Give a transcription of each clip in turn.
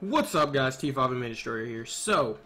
What's up, guys? T5 Administrator here. So,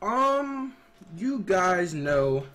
um, you guys know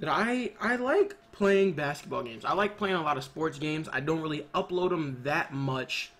that I I like playing basketball games. I like playing a lot of sports games. I don't really upload them that much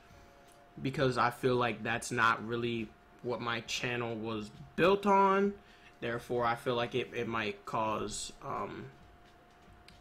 because I feel like that's not really what my channel was built on. Therefore, I feel like it, it might cause, um,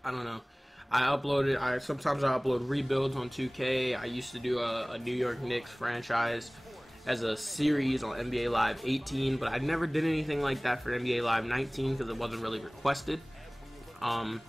I don't know. I uploaded, I sometimes I upload rebuilds on 2K. I used to do a, a New York Knicks franchise as a series on NBA Live 18, but I never did anything like that for NBA Live 19 because it wasn't really requested. Um,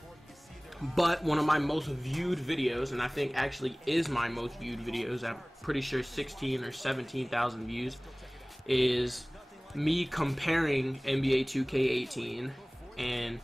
but one of my most viewed videos, and I think actually is my most viewed videos, I'm pretty sure 16 or 17,000 views, is me comparing NBA 2K18 and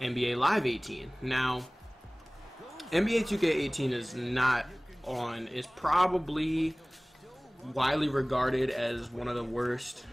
NBA Live 18. Now, NBA 2K18 is not on, is probably widely regarded as one of the worst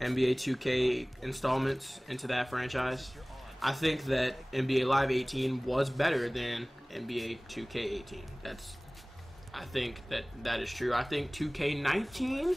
NBA 2K installments into that franchise. I think that NBA Live 18 was better than NBA 2K18. That's I think that that is true. I think 2K19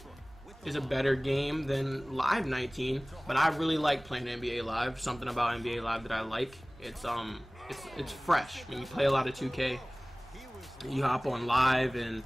is a better game than Live 19, but I really like playing NBA Live. Something about NBA Live that I like. It's um it's it's fresh. When you play a lot of 2K, you hop on live and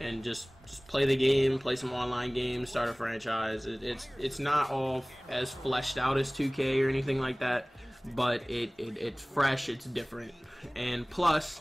and just just play the game, play some online games, start a franchise. It, it's it's not all as fleshed out as 2K or anything like that, but it, it it's fresh, it's different, and plus,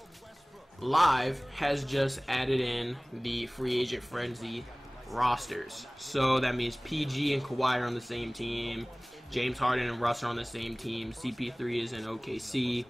Live has just added in the free agent frenzy rosters. So that means PG and Kawhi are on the same team. James Harden and Russ are on the same team. CP3 is in OKC.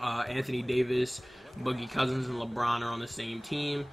Uh, Anthony Davis, Boogie Cousins, and LeBron are on the same team.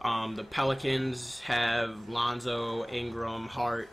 Um, the Pelicans have Lonzo, Ingram, Hart,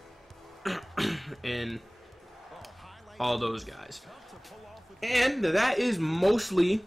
and all those guys. And that is mostly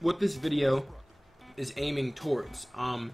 what this video is aiming towards. Um,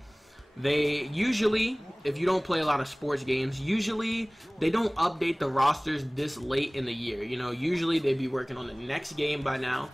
they usually, if you don't play a lot of sports games, usually they don't update the rosters this late in the year. You know, usually they'd be working on the next game by now.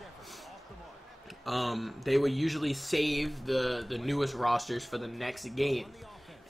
Um, they would usually save the the newest rosters for the next game,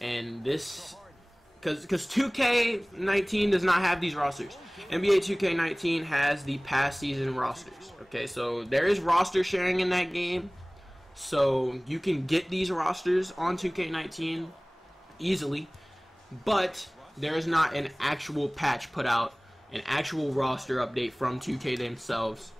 and this because because 2K19 does not have these rosters. NBA 2K19 has the past season rosters. Okay, so there is roster sharing in that game. So you can get these rosters on 2K19 easily, but there is not an actual patch put out, an actual roster update from 2K themselves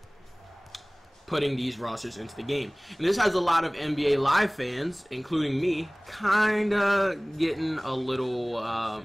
putting these rosters into the game. And this has a lot of NBA Live fans, including me, kind of getting a little uh,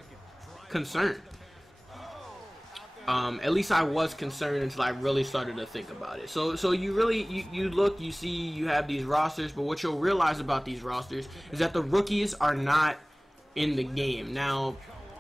concerned. Um, at least I was concerned until I really started to think about it. So, so you really you, you look, you see, you have these rosters, but what you'll realize about these rosters is that the rookies are not in the game. Now,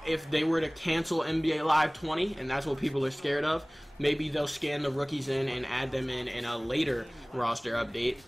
if they were to cancel NBA Live 20, and that's what people are scared of, maybe they'll scan the rookies in and add them in in a later roster update.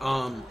Um,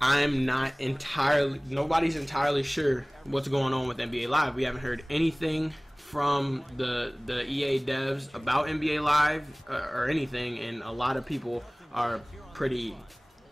I'm not entirely, nobody's entirely sure what's going on with NBA Live. We haven't heard anything from the the EA devs about NBA Live uh, or anything, and a lot of people are pretty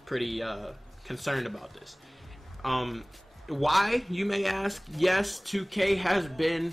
pretty uh, concerned about this. Um, why you may ask? Yes, 2K has been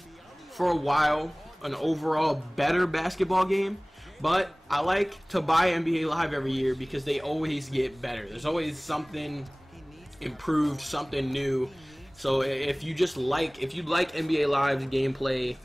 for a while an overall better basketball game, but I like to buy NBA Live every year because they always get better. There's always something improved, something new. So if you just like, if you like NBA Live's gameplay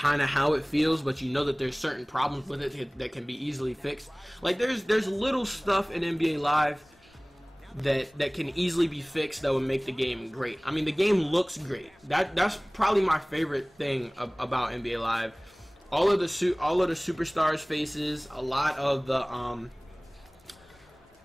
kind of how it feels, but you know that there's certain problems with it that can be easily fixed. Like there's there's little stuff in NBA Live that that can easily be fixed that would make the game great. I mean, the game looks great. That that's probably my favorite thing of, about NBA Live. All of the suit, all of the superstars' faces, a lot of the um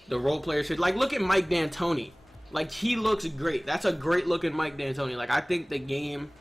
the role players. Like look at Mike D'Antoni. Like he looks great. That's a great looking Mike D'Antoni. Like I think the game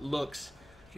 looks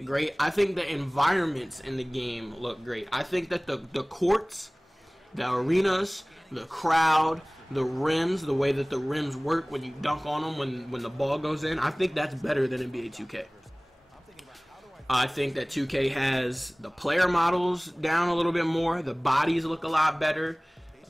great. I think the environments in the game look great. I think that the the courts, the arenas, the crowd, the rims, the way that the rims work when you dunk on them when when the ball goes in, I think that's better than NBA 2K. I think that 2K has the player models down a little bit more. The bodies look a lot better.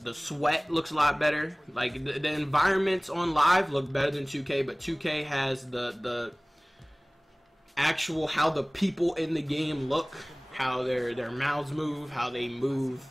the sweat looks a lot better. Like the, the environments on live look better than 2K, but 2K has the the actual how the people in the game look, how their their mouths move, how they move.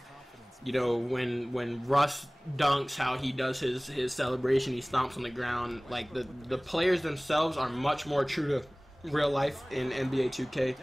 You know, when when Russ dunks, how he does his his celebration, he stomps on the ground. Like the the players themselves are much more true to real life in NBA 2K,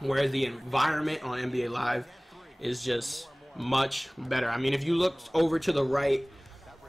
whereas the environment on NBA Live is just much better. I mean, if you look over to the right,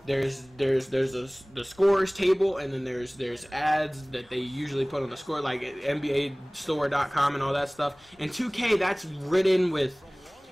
there's there's there's a, the scores table, and then there's there's ads that they usually put on the score, like NBA Store.com and all that stuff. In 2K, that's written with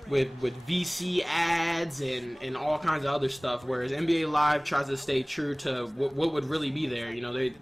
with with VC ads and and all kinds of other stuff. Whereas NBA Live tries to stay true to what, what would really be there. You know, they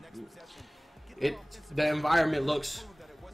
it the environment looks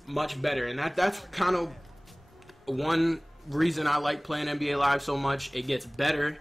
much better, and that that's kind of one reason I like playing NBA Live so much. It gets better.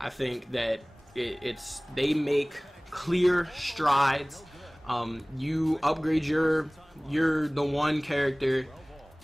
I think that it, it's they make clear strides. Um, you upgrade your you're the one character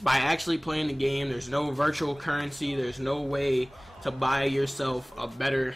by actually playing the game. There's no virtual currency. There's no way to buy yourself a better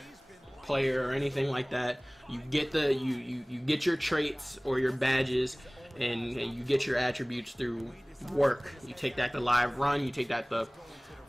player or anything like that. You get the you you, you get your traits or your badges and, and you get your attributes through work. You take that to live run. You take that to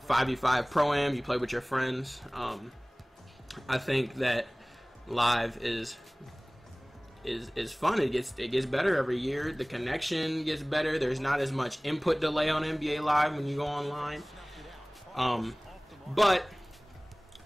5v5 pro am. You play with your friends. Um, I think that live is is is fun. It gets it gets better every year. The connection gets better. There's not as much input delay on NBA Live when you go online. Um, but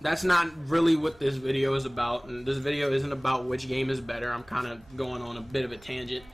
that's not really what this video is about. And this video isn't about which game is better. I'm kind of going on a bit of a tangent.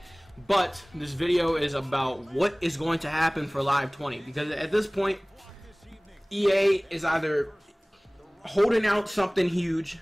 But this video is about what is going to happen for Live 20 because at this point, EA is either holding out something huge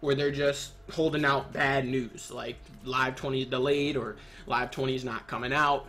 or they're just holding out bad news like live 20 is delayed or live 20 is not coming out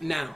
now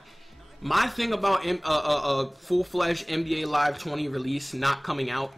my thing about a, a, a full-fledged nba live 20 release not coming out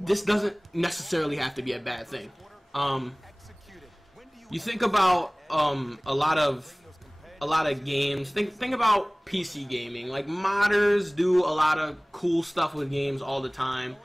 this doesn't necessarily have to be a bad thing um, you think about um, a lot of a lot of games. Think think about PC gaming. Like modders do a lot of cool stuff with games all the time,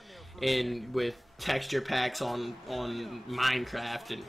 and with texture packs on on Minecraft and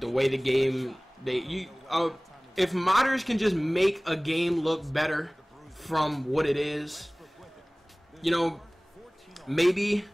the way the game they you uh, if modders can just make a game look better from what it is, you know, maybe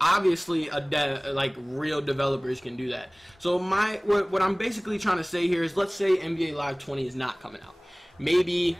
obviously a de- like real developers can do that. So my what, what I'm basically trying to say here is let's say NBA Live 20 is not coming out. Maybe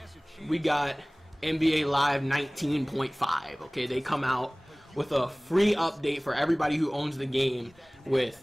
we got NBA Live 19.5. Okay, they come out with a free update for everybody who owns the game with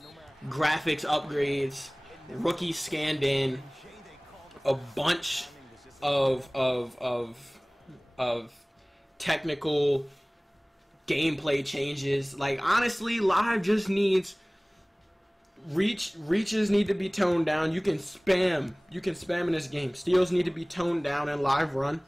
graphics upgrades, rookies scanned in, a bunch of of of of technical gameplay changes. Like honestly, live just needs reach reaches need to be toned down. You can spam. You can spam in this game. Steals need to be toned down in live run.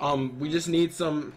Um, we just need some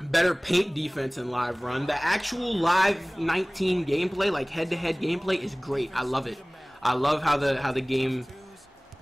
better paint defense in live run. The actual live 19 gameplay, like head-to-head -head gameplay, is great. I love it. I love how the how the game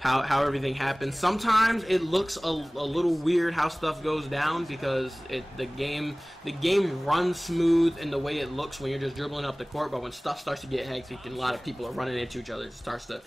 how, how everything happens. Sometimes it looks a, a little weird how stuff goes down because it the game the game runs smooth in the way it looks when you're just dribbling up the court, but when stuff starts to get hectic and a lot of people are running into each other, it starts to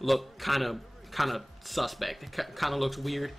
look kind of kind of suspect. It kind of looks weird.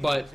But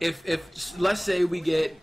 if if let's say we get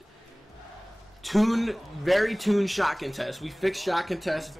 tuned very tuned shot contest, we fixed shot contest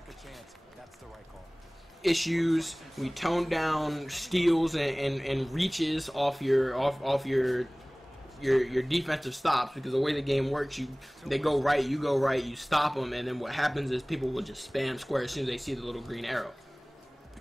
issues. We tone down steals and, and, and reaches off your off off your your your defensive stops because the way the game works, you they go right, you go right, you stop them, and then what happens is people will just spam square as soon as they see the little green arrow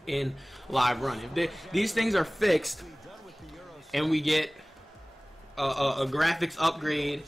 in live run. If they, these things are fixed, and we get a, a, a graphics upgrade.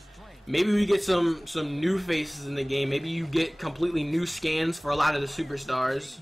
Maybe we get some some new faces in the game. Maybe you get completely new scans for a lot of the superstars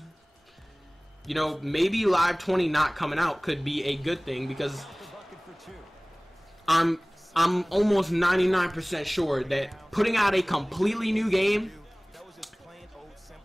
you know, maybe Live 20 not coming out could be a good thing because I'm I'm almost 99% sure that putting out a completely new game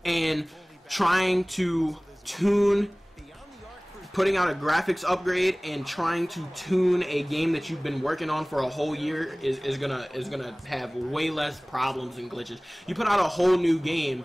and trying to tune putting out a graphics upgrade and trying to tune a game that you've been working on for a whole year is, is gonna is gonna have way less problems and glitches. You put out a whole new game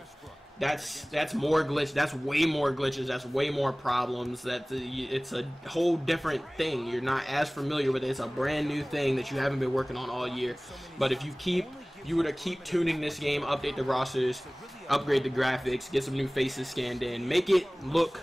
that's that's more glitch. That's way more glitches. That's way more problems. That it's a whole different thing. You're not as familiar with it. It's a brand new thing that you haven't been working on all year. But if you keep, you were to keep tuning this game, update the rosters, upgrade the graphics, get some new faces scanned in, make it look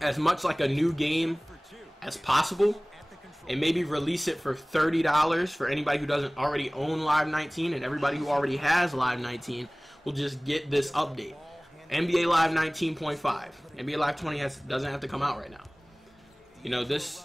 as much like a new game as possible and maybe release it for $30 for anybody who doesn't already own Live 19 and everybody who already has Live 19 will just get this update. NBA Live 19.5. NBA Live 20 has, doesn't have to come out right now. You know, this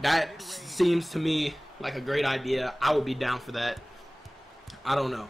that seems to me like a great idea. I would be down for that. I don't know.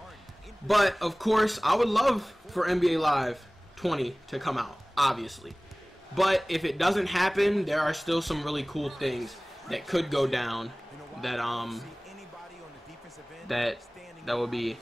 But of course, I would love for NBA Live 20 to come out, obviously. But if it doesn't happen, there are still some really cool things that could go down that um that that would be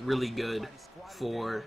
really good for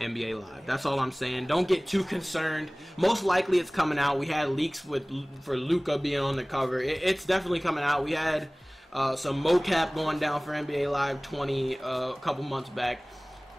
NBA Live. That's all I'm saying. Don't get too concerned. Most likely it's coming out. We had leaks with for Luka being on the cover. It, it's definitely coming out. We had uh, some mocap going down for NBA Live 20 uh, a couple months back.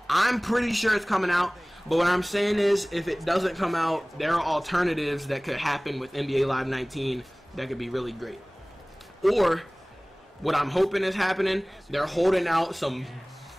I'm pretty sure it's coming out. But what I'm saying is, if it doesn't come out, there are alternatives that could happen with NBA Live 19 that could be really great. Or, what I'm hoping is happening, they're holding out some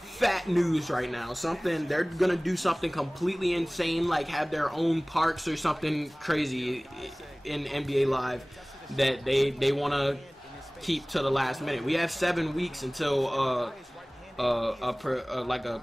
fat news right now. Something, they're to do something completely insane, like have their own parks or something crazy in NBA Live that they, they want to keep to the last minute. We have seven weeks until uh, uh, a, uh, like a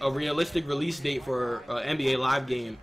a realistic release date for an NBA Live game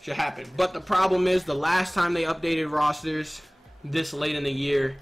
should happen. But the problem is the last time they updated rosters this late in the year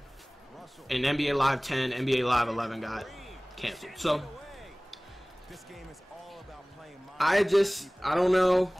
in NBA Live 10, NBA Live 11 got canceled. So I just I don't know.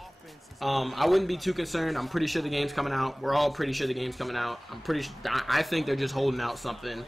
Um, I wouldn't be too concerned. I'm pretty sure the game's coming out. We're all pretty sure the game's coming out. I'm pretty. I think they're just holding out something,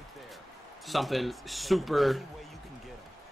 something super,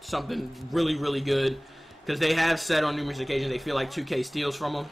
something really really good because they have said on numerous occasions they feel like 2K steals from them.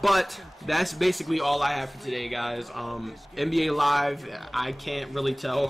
But that's basically all I have for today, guys. Um, NBA Live, I can't really tell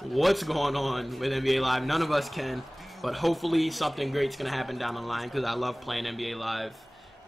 what's going on with NBA Live. None of us can. But hopefully something great's going to happen down the line because I love playing NBA Live.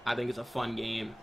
I think it's a fun game.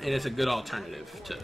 And it's a good alternative to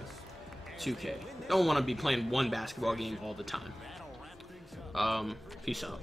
2K. Don't want to be playing one basketball game all the time. Um, peace out.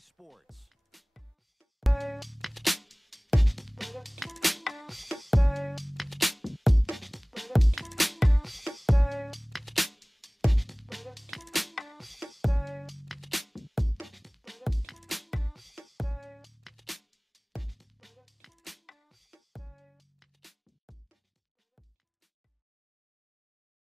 Sports.